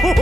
I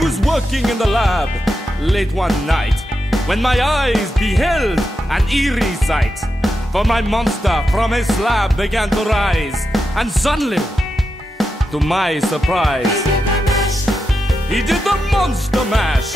was working in the lab late one night when my eyes beheld an eerie sight. For my monster from his slab began to rise, and suddenly, to my surprise, he did the monster mash.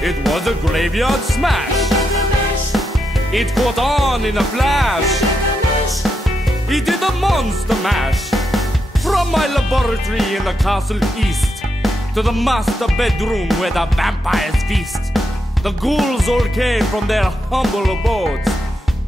It was a graveyard smash. It caught on in a flash. He did the monster mash. From my laboratory in the castle east to the master bedroom where the vampires feast. The ghouls all came from their humble abodes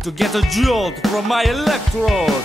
to get a jolt from my electrodes.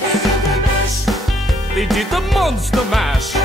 They did the monster mash.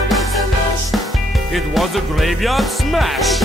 It was a graveyard smash.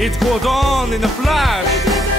It caught on in a flash.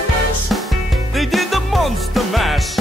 They did the monster mash.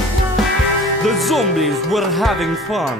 The zombies were having fun.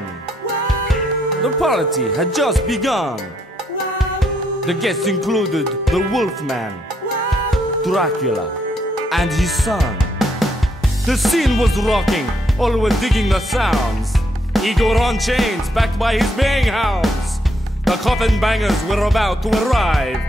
The party had just begun. The guests included the Wolfman, Dracula, and his son. The scene was rocking, all were digging the sounds. Igor on chains, backed by his baying hounds. The coffin bangers were about to arrive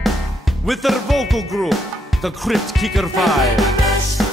with their vocal group, the Crypt Kicker Five.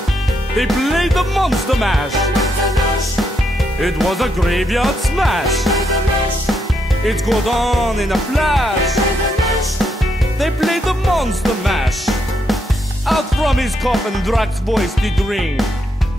They played the Monster Mash. It was a graveyard smash. It caught on in a flash. They played the Monster Mash. Out from his coffin, Drac's voice did ring.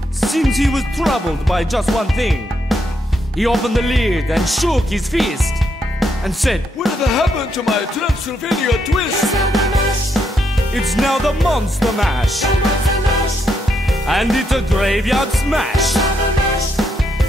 Seems he was troubled by just one thing. He opened the lid and shook his fist and said, Whatever happened to my Transylvania twist? It's now the Monster Mash. And it's a graveyard smash.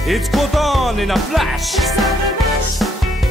It's put on in a flash.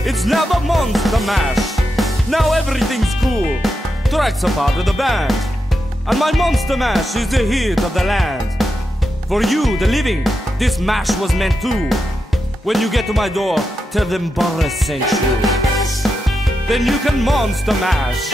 It's now the Monster Mash. Now everything's cool. Drac's a part of the band. And my Monster Mash is the hit of the land. For you, the living, this mash was meant to. When you get to my door, tell them Boris sent you. Then you can Monster Mash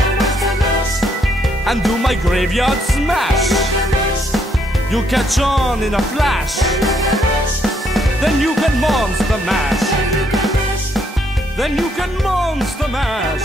and do my graveyard smash. You catch on in a flash. Then you can monster mash. Then you can monster mash.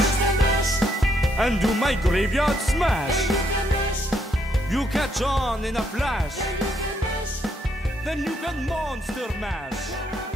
And do my graveyard smash. You catch on in a flash. Then you can monster mash.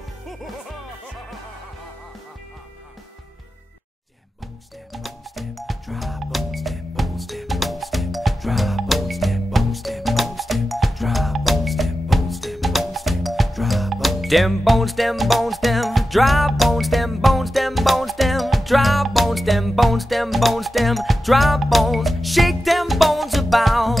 Dem bones, dem bones, dem dry bones, dem bones, dem bones, dem dry bones, dem bones, dem bones, dem dry bones. Shake them bones about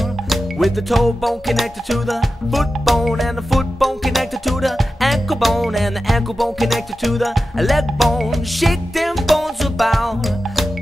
with the toe bone connected to the foot bone and the foot bone connected to the ankle bone and the ankle bone connected to the leg bone. Shake them bones about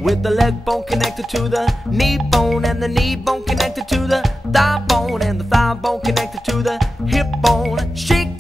with the leg bone connected to the knee bone and the knee bone connected to the thigh bone and the thigh bone connected to the hip bone. Shake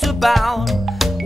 bones about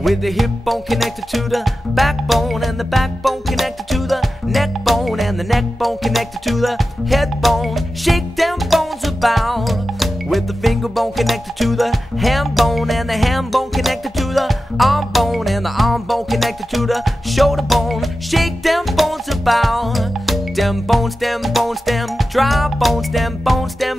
with the hip bone connected to the backbone and the backbone connected to the neck bone and the neck bone connected to the head bone. Shake them bones about with the finger bone connected to the hand bone and the hand bone connected to the arm bone and the arm bone connected to the shoulder bone. Shake them bones about them bones, them bones, them dry bones, them bones, them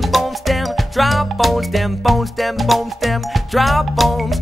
bones, them dry bones, them bones, them bones, them dry bones.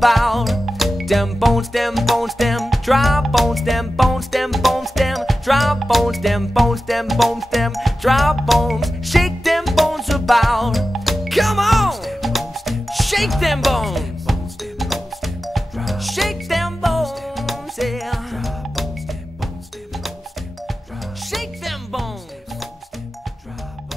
About. Them bones, them bones, them. Dry bones, them bones, them bones, them. Dry bones, them bones, them bones, them. Dry bones. Shake them bones about. Come on, shake them bones,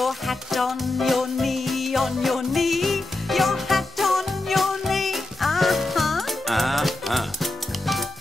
your hat on your knee, on your knee? Your hat on your knee, uh-huh. Uh-huh.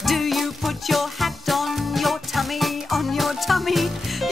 Do you put your hat on your tummy, on your tummy?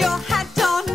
Your hat on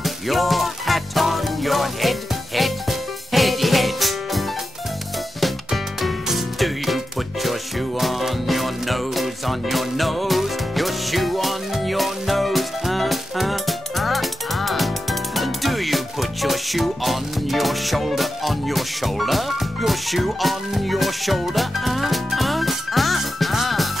put your shoe on your nose, on your nose, your shoe on your nose? Uh, uh, uh, uh. Do you put your shoe on your shoulder, on your shoulder, your shoe on your shoulder? Uh, uh.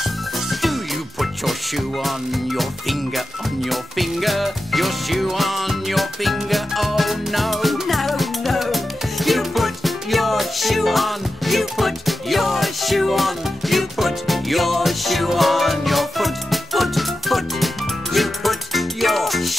Do you put your shoe on your finger, on your finger, your shoe on your finger? Oh no,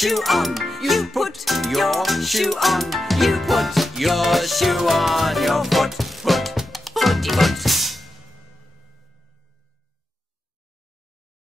shoe on, You put your shoe on, you put your shoe on. Your